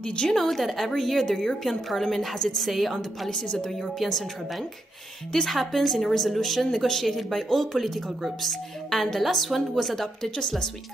Did you know that every year the European Parliament has its say on the policies of the European Central Bank? This happens in a resolution negotiated by all political groups, and the last one was adopted just last week.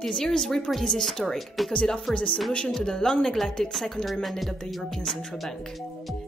This year's report is historic because it offers a solution to the long neglected secondary mandate of the European Central Bank.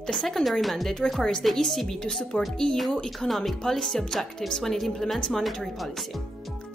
The secondary mandate requires the ECB to support EU economic policy objectives when it implements monetary policy.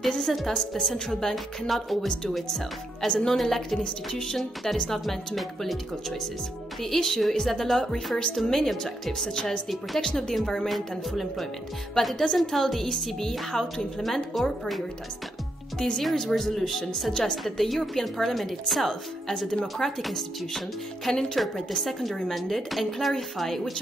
This is a task the central bank cannot always do itself, as a non elected institution that is not meant to make political choices. The issue is that the law refers to many objectives, such as the protection of the environment and full employment, but it doesn't tell the ECB how to implement or prioritize them. This year's resolution suggests that the European Parliament itself, as a democratic institution, can interpret the secondary mandate and clarify which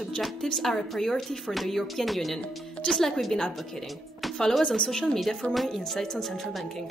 objectives are a priority for the European Union, just like we've been advocating. Follow us on social media for more insights on central banking.